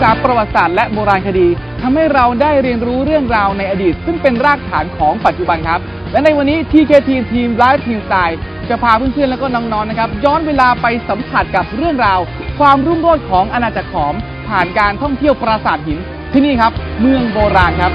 ษาประวัติศาสตร์และโบราณคดีทำให้เราได้เรียนรู้เรื่องราวในอดีต ซึ่งเป็นรากฐานของปัจจุบันครับ และในวันนี้ TKT ทีม Live Team Style จะพาเพื่อนๆ แล้วก็น้องๆนะครับ ย้อนเวลาไปสัมผัสกับเรื่องราว ความรุ่งโรจน์ของอาณาจักรขอม ผ่านการท่องเที่ยวปราสาทหินที่นี่ครับ เมืองโบราณครับ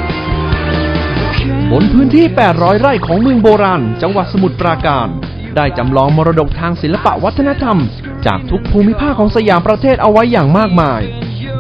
บนพื้นที่ 800 ไร่ของเมืองโบราณ จังหวัดสมุทรปราการ ได้จำลองมรดกทางศิลปะวัฒนธรรม จากทุกภูมิภาคของสยามประเทศเอาไว้อย่างมากมาย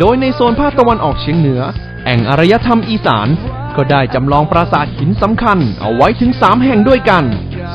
โดยในโซนภาคตะวันออกเฉียงเหนือ แอ่งอารยธรรมอีสาน ก็ได้จำลองปราสาทหินสำคัญเอาไว้ถึง 3 แห่งด้วยกัน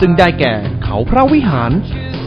ซึ่งได้แก่เขาพระวิหาร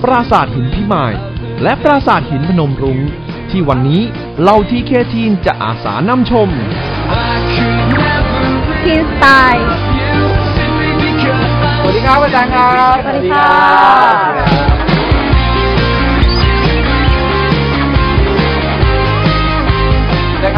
ปราสาทหินพิมาย และปราสาทหินพนมรุง้ง ที่วันนี้เหล่าทีเคทีนจะอาสานำชมทีนสไตล์สวัสดีครับอาจารย์ครับ สวัสดีค่ะ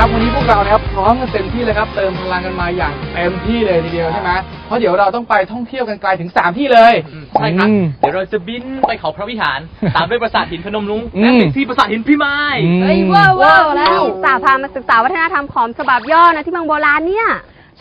ครับวันนี้พวกเรานะครับพร้อมกันเต็มที่เลยครับเติมพลังกันมาอย่างเต็มที่เลยทีเดียวใช่ไหมเพราะเดี๋ยวเราต้องไปท่องเที่ยวกันไกลถึง3ที่เลยใช่ครับ อืมเดี๋ยวเราจะบินไปเขาพระวิหาร ตามด้วยปราสาทหินพนมรุ้งอืมและไปที่ปราสาทหินพิมายอืม เฮ้ยเว้าวว้าวแล้ว สาพามาศึกษาวัฒนธรรมของฉบับย่อนะที่เมืองโบราณเนี่ย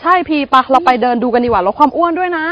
ใช่พี่ปะเราไปเดินดูกันดีกว่าลดความอ้วนด้วยนะ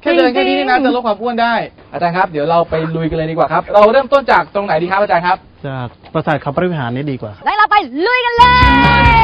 แค่เดินแค่นี้นี่นะจะลดความอ้วนได้อาจารย์ครับเดี๋ยวเราไปลุยกันเลยดีกว่าครับ เราเริ่มต้นจากตรงไหนดีครับอาจารย์ครับ จากปราสาทเขาพระวิหารนี้ดีกว่าแล้วเราไปลุยกันเล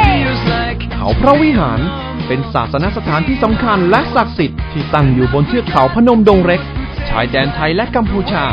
ย เขาพระวิหาร เป็นศาสนสถานที่สำคัญและศักดิ์สิทธิ์ที่ตั้งอยู่บนเทือกเขาพนมดงเร็ก ชายแดนไทยและกัมพูชา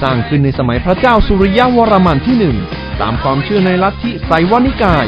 สร้างขึ้นในสมัยพระเจ้าสุริยะวรมันที่หนึ่งตามความเชื่อในลัทธิไสยวนิกาย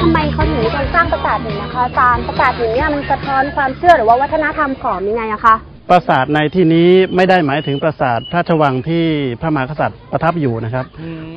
ทำไมเขาถึงมีการสร้างปราสาทหินนะคะอาจารย์ปราสาทหินเนี่ยมันสะท้อนความเชื่อหรือว่าวัฒนธรรมของยังไงอะคะ ปราสาทในที่นี้ไม่ได้หมายถึงปราสาทพระราชวังที่พระมหากษัตริย์ประทับอยู่นะครับ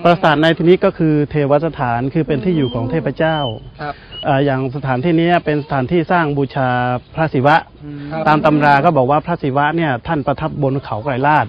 ปราสาทในที่นี้ก็คือเทวสถานคือเป็นที่อยู่ของเทพเจ้าครับเอ่ออย่างสถานที่นี้เป็นสถานที่สร้างบูชาพระศิวะครับตามตำราก็บอกว่าพระศิวะเนี่ยท่านประทับบนเขาไกรลาด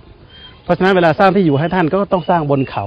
เพราะฉะนั้นเวลาสร้างที่อยู่ให้ท่านก็ต้องสร้างบนเขา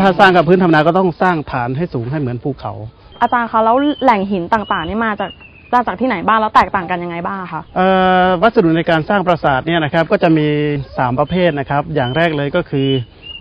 ถ้าสร้างกับพื้นธรรมดาก็ต้องสร้างฐานให้สูงให้เหมือนภูเขา อาจารย์คะแล้วแหล่งหินต่างๆนี่มาจาก มาจากที่ไหนบ้างแล้วแตกต่างกันยังไงบ้างคะเอ่อวัสดุในการสร้างปราสาทเนี่ยนะครับก็จะมี 3 ประเภทนะครับ อย่างแรกเลยก็คือ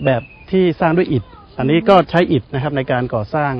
แบบที่สร้างด้วยอิฐ อันนี้ก็ใช้อิฐนะครับในการก่อสร้าง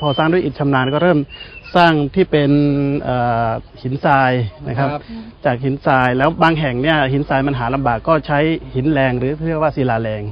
พอสร้างด้วยอิฐชำนาญก็เริ่มสร้างที่เป็นเอ่อหินทรายนะครับ ครับ จากหินทรายแล้วบางแห่งเนี่ยหินทรายมันหาลำบากก็ใช้หินแรงหรือเรียกว่าศิลาแรง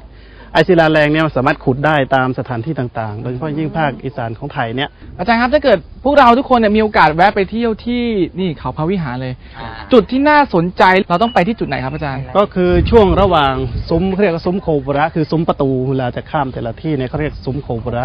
ไอศิลาแรงเนี่ยมันสามารถขุดได้ตามสถานที่ต่างๆ โดยเฉพาะยิ่งภาคอีสานของไทยเนี่ย อาจารย์ครับถ้าเกิดพวกเราทุกคนเนี่ยมีโอกาสแวะไปเที่ยวที่นี่เขาพระวิหารเลยอ่าจุดที่น่าสนใจเราต้องไปที่จุดไหนครับอาจารย์ ก็คือช่วงระหว่างซุ้มเขาเรียกว่าซุ้มโคบุระคือซุ้มประตูเวลาจะข้ามแต่ละที่เนี่ยเขาเรียกซุ้มโคบุระ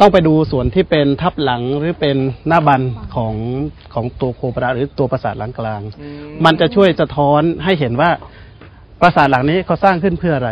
ต้องไปดูส่วนที่เป็นทับหลังหรือเป็นหน้าบันของของตัวโคบุระหรือตัวปราสาทหลังกลาง มันจะช่วยสะท้อนให้เห็นว่า ปราสาทหลังนี้เขาสร้างขึ้นเพื่ออะไร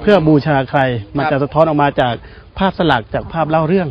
เพื่อบูชาใคร มันจะสะท้อนออกมาจากภาพสลักจากภาพเล่าเรื่อง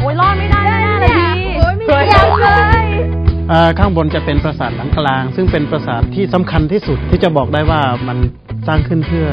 โอ้ยรอดไม่ได้แน่เลยพี่โอ้ยไม่อยากเลย อ่าข้างบนจะเป็นปราสาทหลังกลาง ซึ่งเป็นปราสาทที่สำคัญที่สุดที่จะบอกได้ว่ามันสร้างขึ้นเพื่อ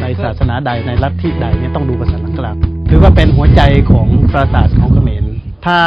ในศาสนาใดในลัทธิใดเนี่ยต้องดูปราสาทหลังกลางถือว่าเป็นหัวใจของปราสาทของเขมร ถ้า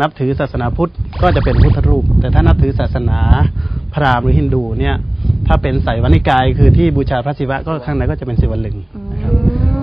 นับถือศาสนาพุทธก็จะเป็นพุทธรูป แต่ถ้านับถือศาสนาพราหมณ์หรือฮินดูเนี่ยถ้าเป็นไสยวนิกายคือที่บูชาพระศิวะก็ข้างในก็จะเป็นศิวลึงนะครับ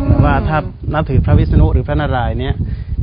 แต่ว่าถ้านับถือพระวิษณุหรือพระนารายณ์เนี่ย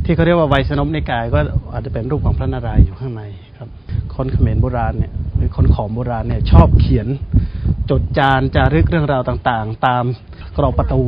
ที่เขาเรียกว่าไวยสนมนิกายก็อาจจะเป็นรูปของพระนารายณ์อยู่ข้างในครับ คนเขมรโบราณเนี่ยหรือคนขอมโบราณเนี่ยชอบเขียนจดจานจารึกเรื่องราวต่างๆ ตามกรอบประตู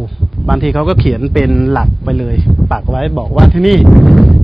บางทีเขาก็เขียนเป็นหลักไปเลย ปักไว้บอกว่าที่นี่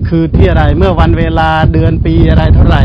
คือที่อะไรเมื่อวันเวลาเดือนปีอะไรเท่าไหร่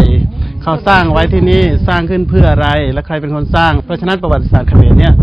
เขาสร้างไว้ที่นี่สร้างขึ้นเพื่ออะไรและใครเป็นคนสร้าง เพราะฉะนั้นประวัติศาสตร์เขมรเนี่ย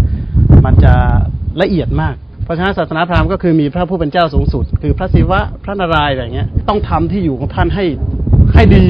มันจะละเอียดมากเพราะฉะนั้นศาสนาพราหมณ์ก็คือมีพระผู้เป็นเจ้าสูงสุด คือพระศิวะพระนารายณ์อะไรอย่างเงี้ยต้องทำที่อยู่ของท่านให้ให้ดี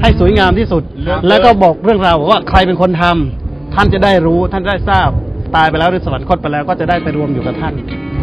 ให้สวยงามที่สุด แล้วก็บอกเรื่องราวว่าใครเป็นคนทำท่านจะได้รู้ท่านจะได้ทราบ ตายไปแล้วหรือสวรรคตไปแล้วก็จะได้ไปรวมอยู่กับท่าน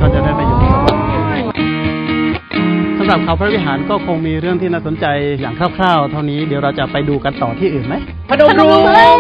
ก็จะได้ไปอยู่กับสวรรค์สำหรับเขาพระวิหารก็คงมีเรื่องที่น่าสนใจอย่างคร่าวๆ เท่านี้เดี๋ยวเราจะไปดูกันต่อที่อื่นไหมพนมรุ้ง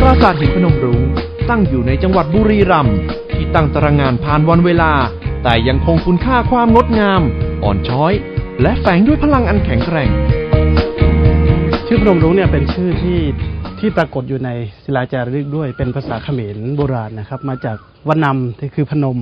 ปราสาทหินพนมรุ้งตั้งอยู่ในจังหวัดบุรีรัมย์ที่ตั้งตารางงานผ่านวันเวลา แต่ยังคงคุณค่าความงดงาม อ่อนช้อย และแฝงด้วยพลังอันแข็งแกร่ง ชื่อพนมรุ้งเนี่ยเป็นชื่อที่ที่ปรากฏอยู่ในศิลาจารึกด้วยเป็นภาษาเขมรโบราณนะครับ มาจากวนำที่คือพนม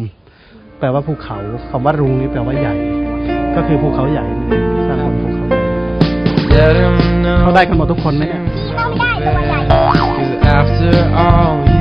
แปลว่าภูเขาคำว่ารุงนี่แปลว่าใหญ่ ก็คือภูเขาใหญ่นี่สร้างบนภูเขาใหญ่เขาได้กันหมดทุกคนไหมเนี่ย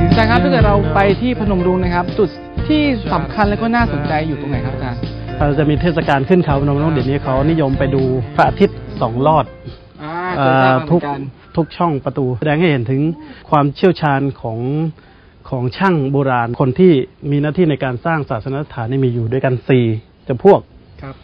อาจารย์ครับถ้าเกิดเราไปที่พนมรุ้งนะครับ จุดที่สำคัญและก็น่าสนใจอยู่ตรงไหนครับอาจารย์เราจะมีเทศกาลขึ้นเขาพนมรุ้งเดี๋ยวนี้เขานิยมไปดูพระอาทิตย์สองลอดอ่าเอ่เคย ทราบอมาเหมืทุอกนกันทุกช่องประตู แสดงให้เห็นถึงความเชี่ยวชาญของของช่างโบราณคนที่มีหน้าที่ในการสร้างศาสนสถานนี่มีอยู่ด้วยกันสี่จำพวกครับ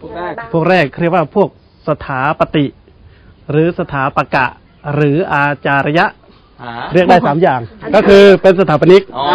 พวกแรกพวกแรกเรียกว่าพวกสถาปติ หรือสถาปกะ หรืออาจารยะหาเรียกได้สามอย่าง ก็คือเป็นสถาปนิกอ๋อ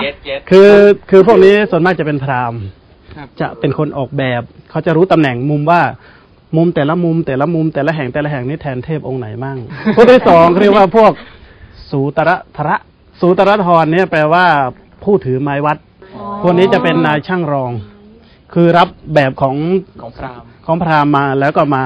เก็ตเก็ตคือคือพวกนี้ส่วนมากจะเป็นพราหมณ์ครับจะเป็นคนออกแบบ เขาจะรู้ตำแหน่งมุมว่า มุมแต่ละมุมแต่ละมุมแต่ละแห่งแต่ละแห่งนี่แทนเทพองค์ไหนมั่งพวกที่สองเรียกว่าพวกสูตระทระสูตรทรเนี่ยแปลว่าผู้ถือไม้วัด พวกนี้จะเป็นนายช่างรอง คือรับแบบของของพราหมณ์ของพราหมณ์มาแล้วก็มา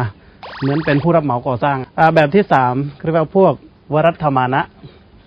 เหมือนเป็นผู้รับเหมาก่อสร้างอ่าแบบที่สามเรียกว่าพวกวรัตมานะ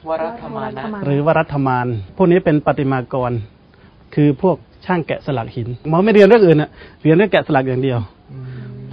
วรัตมานะ หรือวรัตมาน พวกนี้เป็นประติมากร คือพวกช่างแกะสลักหินหมอไม่เรียนเรื่องอื่นอะเรียนเรื่องแกะสลักอย่างเดียวพ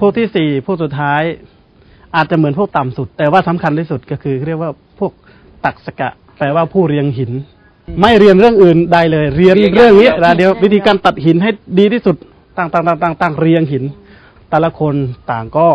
วกที่สี่พวกสุดท้าย อาจจะเหมือนพวกต่ำสุด แต่ว่าสำคัญที่สุดก็คือเรียกว่าพวกตักสกะ แปลว่าผู้เรียงหิน ไม่เรียนเรื่องอื่นใดเลย เรียนเรื่องนี้เดียววิธีการตัดหินให้ดีที่สุดต่างต่างต่างต่างต่างเรียงหิน แต่ละคนต่างก็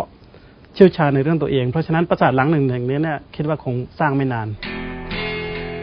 เชี่ยวชาญในเรื่องตัวเอง เพราะฉะนั้นปราสาทหลังหนึ่งอย่างนี้เนี่ยคิดว่าคงสร้างไม่นาน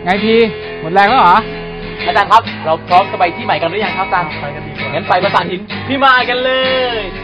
ไงพี่หมดแรงแล้วเหรออาจารย์ครับ เราพร้อมจะไปที่ใหม่กันหรือยังครับอาจารย์ไปกันดีกว่างั้นไปประสานหินพี่มายกันเลย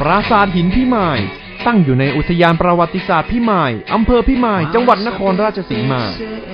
ปราสาทหินพิมาย ตั้งอยู่ในอุทยานประวัติศาสตร์พิมาย อำเภอพิมาย จังหวัดนครราชสีมา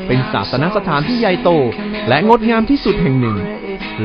เป็นศาสนสถานที่ใหญ่โต และงดงามที่สุดแห่งหนึ่ง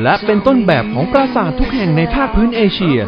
และเป็นต้นแบบของปราสาททุกแห่งในภาคพื้นเอเชีย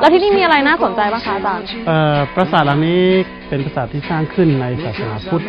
แล้วที่นี่มีอะไรน่าสนใจบ้างคะอาจารย์ เอ่อปราสาทหลังนี้เป็นปราสาทที่สร้างขึ้นในศาสนาพุทธ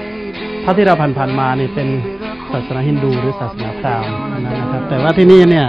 ถ้าที่เราผ่านๆมานี่เป็นศาสนาฮินดูหรือศาสนาพราหมณ์นะครับ แต่ว่าที่นี่เนี่ย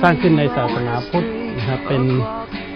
สร้างขึ้นในศาสนาพุทธนะครับเป็น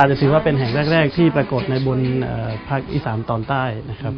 อาจจะถือว่าเป็นแห่งแรก ๆ ที่ปรากฏในบนเอ่อภาคอีสานตอนใต้นะครับ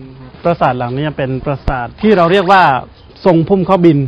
ปราสาทหลังนี้เป็นปราสาทที่เราเรียกว่าทรงพุ่มเข้าบิน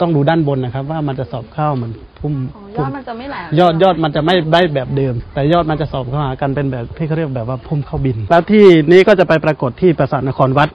ต้องดูด้านบนนะครับ ว่ามันจะสอบเข้าเหมือนพุ่มอ๋อยพุ่อมดมันจะไม่แหลมยอดยอดมันจะไม่ได้แบบเดิม แต่ยอดมันจะสอบเข้าหากันเป็นแบบที่เขาเรียกแบบว่าพุ่มเข้าบิน แล้วที่นี้ก็จะไปปรากฏที่ปราสาทนครวัด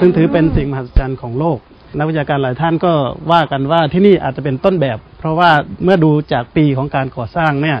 ซึ่งถือเป็นสิ่งมหัศจรรย์ของโลก นักวิชาการหลายท่านก็ว่ากันว่าที่นี่อาจจะเป็นต้นแบบ เพราะว่าเมื่อดูจากปีของการก่อสร้างเนี่ย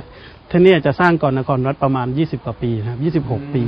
ที่นี่จะสร้างก่อนนครวัดประมาณ 20 กว่าปีนะครับ 26 ปี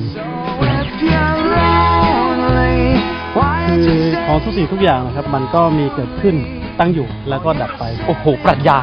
คือของทุกสิ่งทุกอย่างนะครับ มันก็มีเกิดขึ้นตั้งอยู่แล้วก็ดับไป โอ้โห ปรัชญา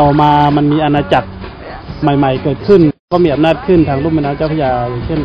ต่อมามันมีอาณาจักรใหม่ ๆ เกิดขึ้น ก็มีอำนาจขึ้นทางลุ่มแม่น้ำเจ้าพระยาอย่างเช่น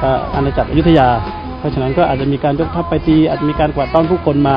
เอ่ออาณาจักรอยุธยา เพราะฉะนั้นก็อาจจะมีการยกทัพไปตีอาจจะมีการกวาดต้อนผู้คนมา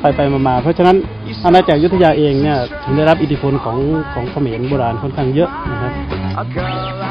ไปไปมามาเพราะฉะนั้นอาณาจักรอยุธยาเองเนี่ยถึงได้รับอิทธิพลของของเขมรโบราณค่อนข้างเยอะนะครับ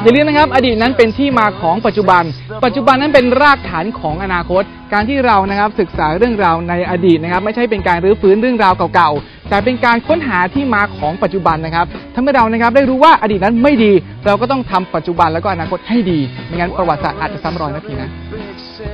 อย่าลืมนะครับ อดีตนั้นเป็นที่มาของปัจจุบัน ปัจจุบันนั้นเป็นรากฐานของอนาคต การที่เรานะครับศึกษาเรื่องราวในอดีตนะครับ ไม่ใช่เป็นการรื้อฟื้นเรื่องราวเก่าๆแต่เป็นการค้นหาที่มาของปัจจุบันนะครับทำให้เรานะครับได้รู้ว่าอดีตนั้นไม่ดี เราก็ต้องทำปัจจุบันแล้วก็อนาคตให้ดีไม่งั้นประวัติศาสตร์อาจจะซ้ำรอยนะพี่นะ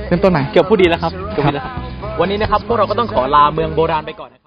เริ่มต้นใหม่เกือบพูดดีแล้วครับเกือบพูดดีแล้วครับ วันนี้นะครับพวกเราก็ต้องขอลาเมืองโบราณไปก่อนนะครับ